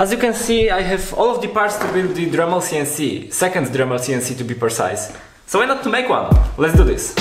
As you can see, I have all of the parts to build the Dremel CNC, second Dremel CNC to be precise. So why not to make one? Let's do this.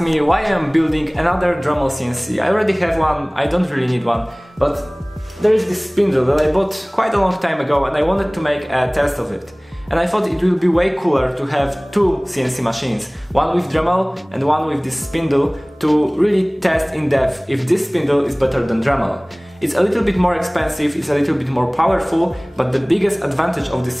Me why I'm building another Dremel CNC. I already have one, I don't really need one, but there is this spindle that I bought quite a long time ago and I wanted to make a test of it. And I thought it will be way cooler to have two CNC machines, one with Dremel and one with this spindle to really test in depth if this spindle is better than Dremel. It's a little bit more expensive, it's a little bit more powerful, but the biggest advantage of this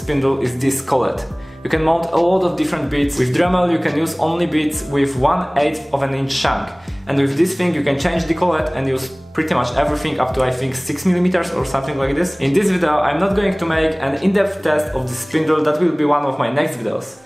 spindle is this collet. You can mount a lot of different bits. With Dremel you can use only bits with 1 8 of an inch shank. And with this thing you can change the collet and use pretty much everything up to I think 6 millimeters or something like this. In this video I'm not going to make an in-depth test of the spindle, that will be one of my next videos.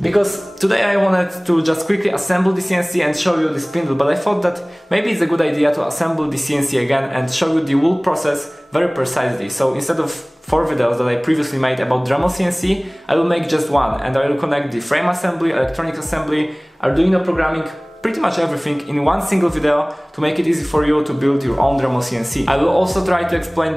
Because today I wanted to just quickly assemble the CNC and show you the spindle, but I thought that maybe it's a good idea to assemble the CNC again and show you the wool process very precisely. So instead of four videos that I previously made about Dremel CNC, I will make just one and I will connect the frame assembly, electronic assembly, Arduino programming, pretty much everything in one single video to make it easy for you to build your own Dremel CNC. I will also try to explain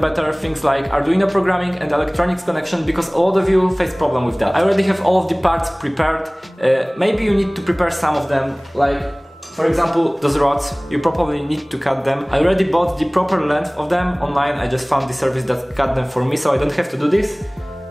better things like Arduino programming and electronics connection because a lot of you face problem with that. I already have all of the parts prepared, uh, maybe you need to prepare some of them like for example, those rods, you probably need to cut them. I already bought the proper length of them online, I just found the service that cut them for me, so I don't have to do this.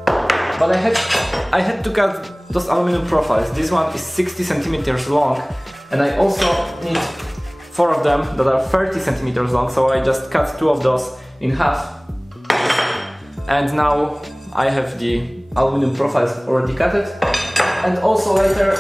But I had, I had to cut those aluminum profiles. This one is 60 centimeters long, and I also need four of them that are 30 centimeters long, so I just cut two of those in half. And now I have the aluminum profiles already cut. it. And also later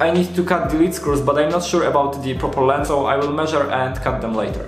I need to cut the lead screws, but I'm not sure about the proper length, so I will measure and cut them later.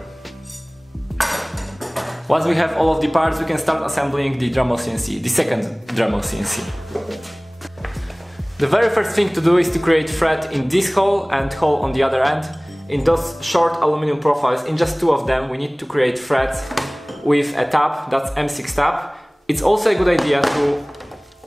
Once we have all of the parts, we can start assembling the Dremel CNC, the second Dremel CNC. The very first thing to do is to create thread in this hole and hole on the other end. In those short aluminum profiles, in just two of them, we need to create threads with a tap, that's M6 tap. It's also a good idea to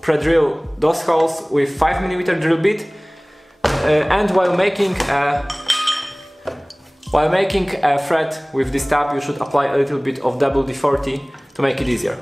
pre-drill those holes with 5mm drill bit Uh, and while making a, while making uh, a thread with this tap you should apply a little bit of WD-40 to make it easier.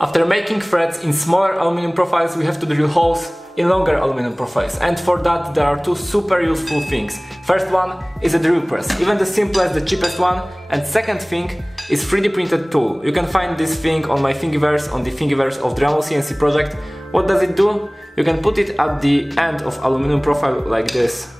After making threads in smaller aluminum profiles we have to drill holes in longer aluminum profiles and for that there are two super useful things. First one is a drill press, even the simplest, the cheapest one and second thing is 3D printed tool. You can find this thing on my Thingiverse, on the Thingiverse of Dremel CNC project. What does it do? You can put it at the end of aluminum profile like this.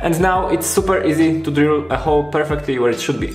And now it's super easy to drill a hole perfectly where it should be.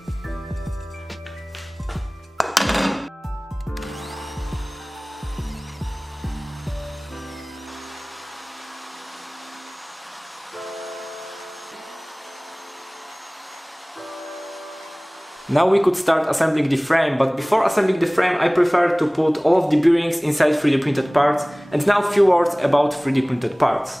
Now we could start assembling the frame, but before assembling the frame I prefer to put all of the bearings inside 3D printed parts and now a few words about 3D printed parts.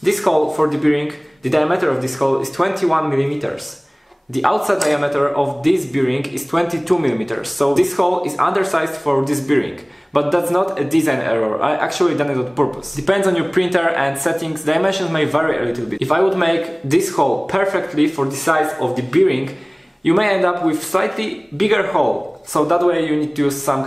This hole for the bearing, the diameter of this hole is 21 millimeters. The outside diameter of this bearing is 22 millimeters, so this hole is undersized for this bearing. But that's not a design error, I actually done it on purpose. Depends on your printer and settings, dimensions may vary a little bit. If I would make this hole perfectly for the size of the bearing, you may end up with slightly bigger hole. So that way you need to use some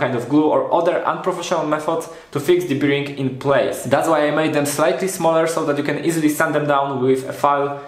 kind of glue or other unprofessional methods to fix the bearing in place. That's why I made them slightly smaller so that you can easily sand them down with a file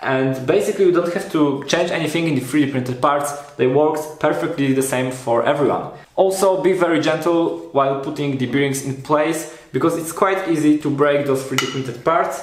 and basically you don't have to change anything in the 3D printed parts, they work perfectly the same for everyone. Also be very gentle while putting the bearings in place because it's quite easy to break those 3D printed parts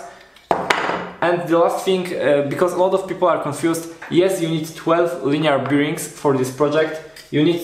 and the last thing, uh, because a lot of people are confused, yes, you need 12 linear bearings for this project. You need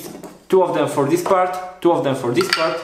two of them for this part, two of them for this part,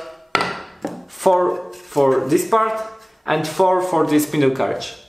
four for this part, and four for the spindle carriage.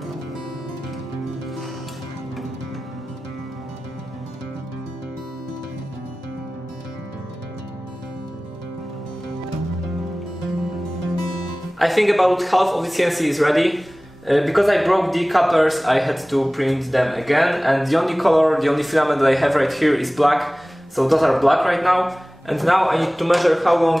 I think about half of the CNC is ready. Uh, because I broke the couplers, I had to print them again, and the only color, the only filament that I have right here is black, so those are black right now. And now I need to measure how long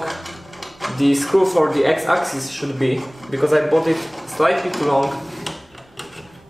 the screw for the x-axis should be, because I bought it slightly too long.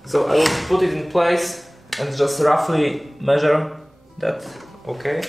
So I will put it in place and just roughly measure that, okay.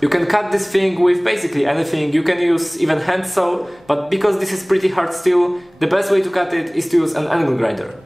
You can cut this thing with basically anything, you can use even hand saw, but because this is pretty hard steel, the best way to cut it is to use an angle grinder.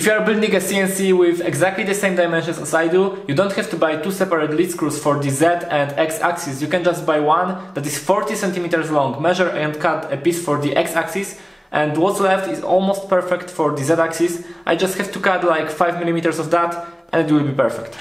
If you are building a CNC with exactly the same dimensions as I do, you don't have to buy two separate lead screws for the Z and X axis. You can just buy one that is 40 centimeters long, measure and cut a piece for the X axis and what's left is almost perfect for the Z axis. I just have to cut like 5 millimeters of that and it will be perfect.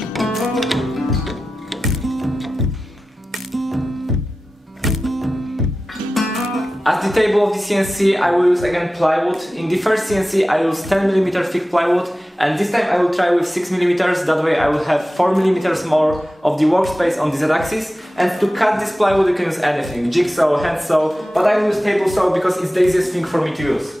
As the table of the CNC, I will use again plywood. In the first CNC, I use 10mm thick plywood, and this time I will try with 6mm, that way I will have 4mm more of the workspace on the Z-axis. And to cut this plywood, you can use anything, jigsaw, hand saw, but I will use table saw because it's the easiest thing for me to use.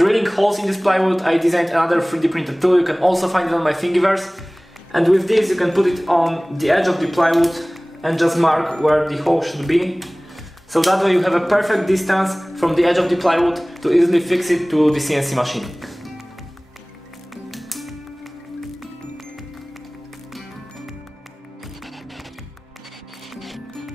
Drilling holes in this plywood, I designed another 3D printed tool. You can also find it on my Thingiverse. And with this, you can put it on the edge of the plywood and just mark where the hole should be. So that way you have a perfect distance from the edge of the plywood to easily fix it to the CNC machine.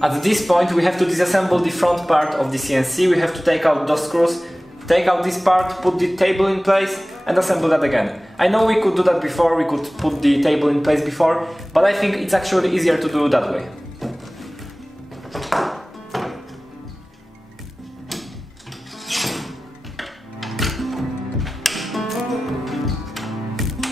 At this point we have to disassemble the front part of the CNC, we have to take out those screws take out this part, put the table in place and assemble that again. I know we could do that before, we could put the table in place before, but I think it's actually easier to do that way.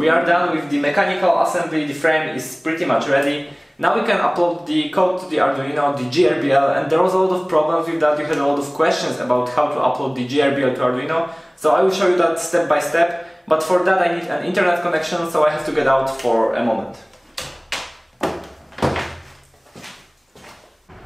We are done with the mechanical assembly, the frame is pretty much ready. Now we can upload the code to the Arduino, the GRBL, and there was a lot of problems with that, you had a lot of questions about how to upload the GRBL to Arduino, so I will show you that step by step, but for that I need an internet connection, so I have to get out for a moment.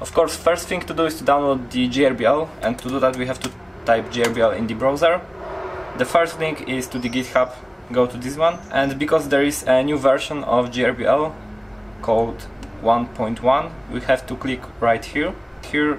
Of course, first thing to do is to download the GRBL, and to do that we have to type GRBL in the browser. The first link is to the GitHub go to this one. And because there is a new version of GRBL called 1.1 we have to click right here. Here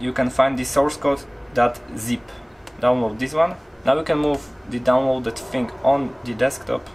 you can find the source code that .zip. Download this one. Now we can move the downloaded thing on the desktop.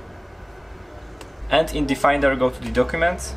And in the finder go to the documents.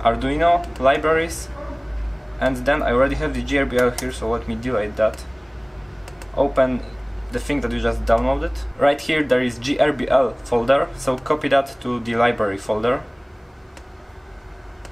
Arduino libraries. And then I already have the GRBL here so let me delete that. Open the thing that you just downloaded. Right here there is GRBL folder, so copy that to the library folder.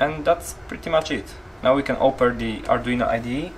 And that's pretty much it. Now we can open the Arduino IDE,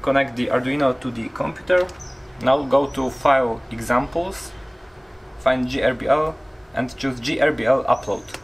connect the Arduino to the computer. Now go to File Examples, find GRBL and choose GRBL Upload.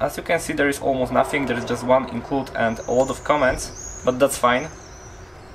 as you can see there is almost nothing, there is just one include and a lot of comments, but that's fine.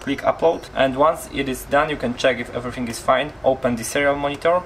Click upload and once it is done you can check if everything is fine. Open the serial monitor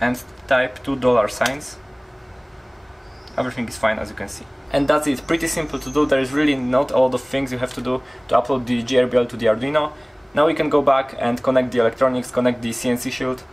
and type two dollar signs. Everything is fine as you can see. And that's it, pretty simple to do, there is really not a lot of things you have to do to upload the GRBL to the Arduino. Now we can go back and connect the electronics, connect the CNC shield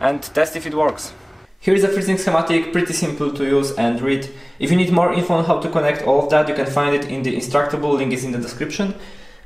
and test if it works. Here is a Fritzing schematic, pretty simple to use and read. If you need more info on how to connect all of that, you can find it in the Instructable, link is in the description.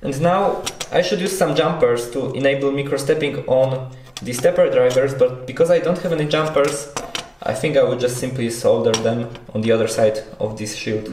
And now I should use some jumpers to enable micro stepping on the stepper drivers, but because I don't have any jumpers, I think I would just simply solder them on the other side of this shield.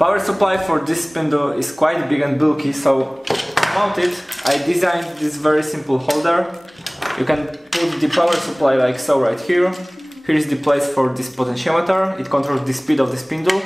Power supply for this spindle is quite big and bulky, so to mount it, I designed this very simple holder. You can put the power supply like so right here. Here is the place for this potentiometer, it controls the speed of the spindle.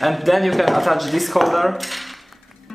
And then you can attach this holder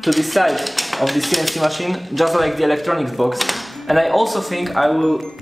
to the side of the CNC machine, just like the electronics box. And I also think I will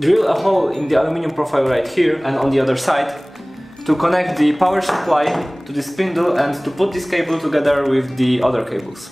drill a hole in the aluminum profile right here and on the other side to connect the power supply to the spindle and to put this cable together with the other cables.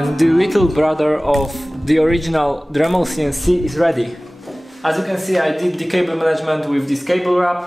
And the little brother of the original Dremel CNC is ready. As you can see I did the cable management with this cable wrap.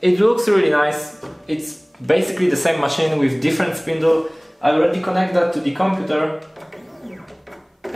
It looks really nice. It's basically the same machine with different spindle. I already connect that to the computer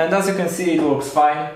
and as you can see it works fine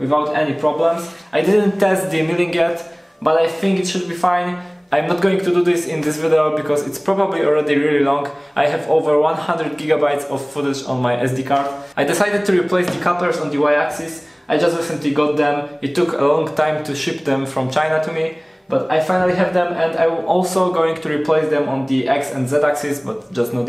without any problems. I didn't test the milling yet but I think it should be fine. I'm not going to do this in this video because it's probably already really long. I have over 100 gigabytes of footage on my SD card. I decided to replace the couplers on the y-axis. I just recently got them. It took a long time to ship them from China to me, but I finally have them and I'm also going to replace them on the X and Z axis, but just not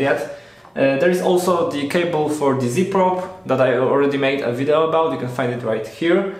yet. Uh, there is also the cable for the Z-probe that I already made a video about, you can find it right here.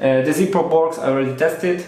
Uh, the Z-probe works, I already tested.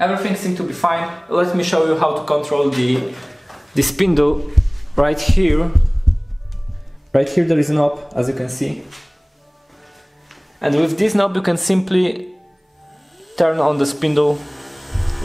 Everything seemed to be fine. Let me show you how to control the, the spindle right here. Right here there is a knob, as you can see. And with this knob you can simply turn on the spindle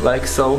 like so.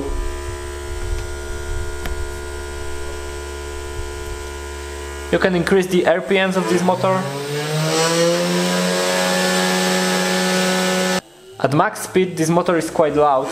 You can increase the RPMs of this motor At max speed this motor is quite loud.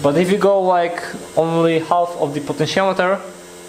But if you go like only half of the potentiometer,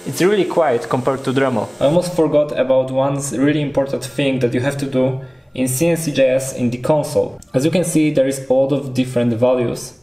it's really quiet compared to Dremel. I almost forgot about one really important thing that you have to do in CNCJS in the console. As you can see there is a lot of different values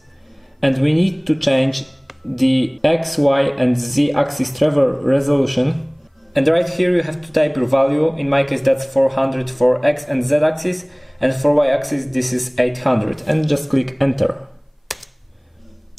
and we need to change the X, Y and Z axis travel resolution and right here you have to type your value, in my case that's 400 for X and Z axis, and for Y axis this is 800, and just click enter.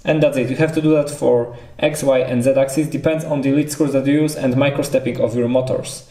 And that's it, you have to do that for X, Y and Z axis, depends on the lead screws that you use and micro stepping of your motors.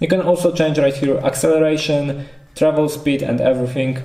You can also change right here acceleration, travel speed and everything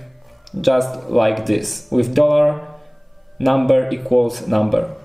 just like this with dollar number equals number.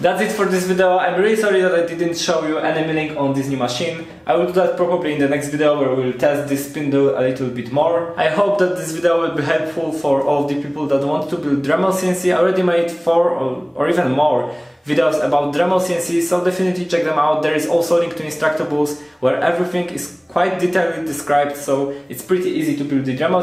That's it for this video. I'm really sorry that I didn't show you any milling on this new machine. I will do that probably in the next video where we'll test this spindle a little bit more. I hope that this video will be helpful for all the people that want to build Dremel CNC. I already made four or, or even more videos about Dremel CNC, so definitely check them out. There is also a link to Instructables where everything is quite detailedly described, so it's pretty easy to build the Dremel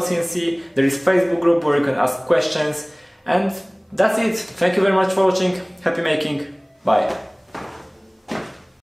CNC. There is Facebook group where you can ask questions and that's it. Thank you very much for watching. Happy making. Bye.